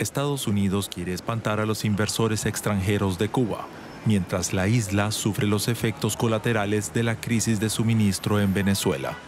Estados Unidos quiere espantar a los inversores extranjeros de Cuba, mientras la isla sufre los efectos colaterales de la crisis de suministro en Venezuela.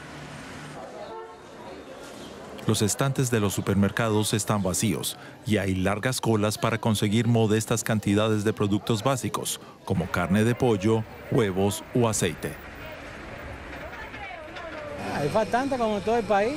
Los estantes de los supermercados están vacíos y hay largas colas para conseguir modestas cantidades de productos básicos, como carne de pollo, huevos o aceite. Hay faltante como en todo el país.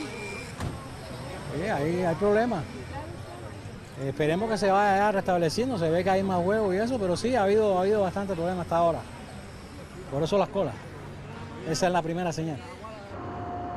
Sí, ahí hay problemas. Esperemos que se vaya restableciendo, se ve que hay más huevos y eso, pero sí, ha habido, ha habido bastante problema hasta ahora. Por eso las colas. Esa es la primera señal.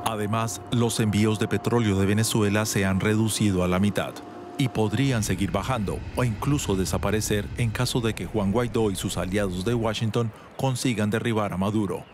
Además, los envíos de petróleo de Venezuela se han reducido a la mitad y podrían seguir bajando o incluso desaparecer en caso de que Juan Guaidó y sus aliados de Washington consigan derribar a Maduro.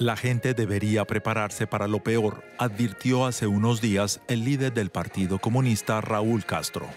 La gente debería prepararse para lo peor, advirtió hace unos días el líder del Partido Comunista Raúl Castro.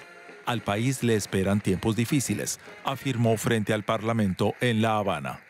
Al país le esperan tiempos difíciles, afirmó frente al Parlamento en La Habana.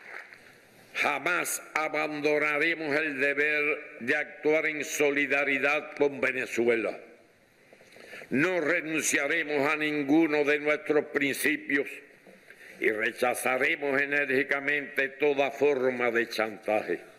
Jamás abandonaremos el deber de actuar en solidaridad con Venezuela. No renunciaremos a ninguno de nuestros principios y rechazaremos enérgicamente toda forma de chantaje.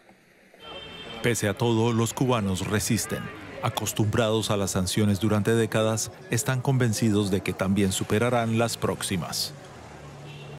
Pese a todo, los cubanos resisten. Acostumbrados a las sanciones durante décadas, están convencidos de que también superarán las próximas.